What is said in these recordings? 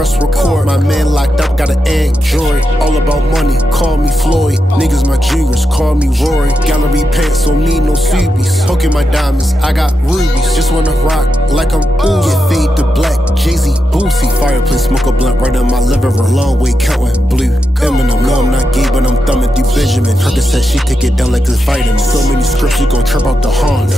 press record. My man locked up, got an Android. All about money, call me Floyd. Niggas my juniors, call me Rory. Gallery pants on me, no sweebies. Poking my diamonds, I got rubies. Just wanna rock like I'm ooh. Get fade to black, Jay Z, Boosie. Fireplace, smoke a blunt right in my living room. Long way counting blue. Eminem, no, I'm not gay, but I'm thumbing through Benjamin. said she take it down like a vitamin. So many scripts, you gon' trip out the Honda.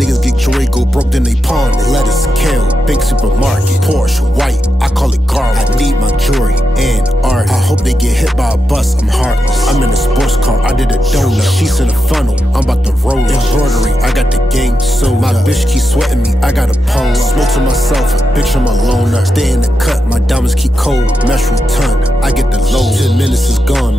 Niggas get joy, go broke, then they pawn it. Let us kale, big supermarket. Porsche, white, I call it garlic. I need my jewelry and art. I hope they get hit by a bus, I'm heartless. I'm in a sports car, I did a donut. She's in a funnel, I'm about to roll it. Embroidery, I got the game so My bitch keep sweating me, I got a pole. Smoke to myself, bitch, I'm a loner. Stay in the cut, my diamonds keep cold. Mesh ton, I get the low. Ten minutes is gone,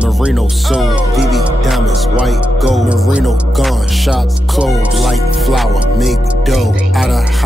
Marino sold. VV diamonds, white gold. Marino gone, shops closed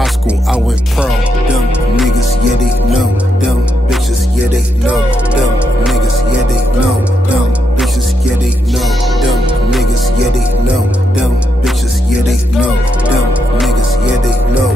high school, I went pro. Them niggas, yeah, they know. Them bitches, yeah, they know. Them niggas, yeah, they know. Them bitches, yeah, they know. Them niggas, yeah, they know. Them bitches, yeah, they know. Them niggas, yeah, they know.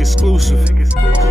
exclusive.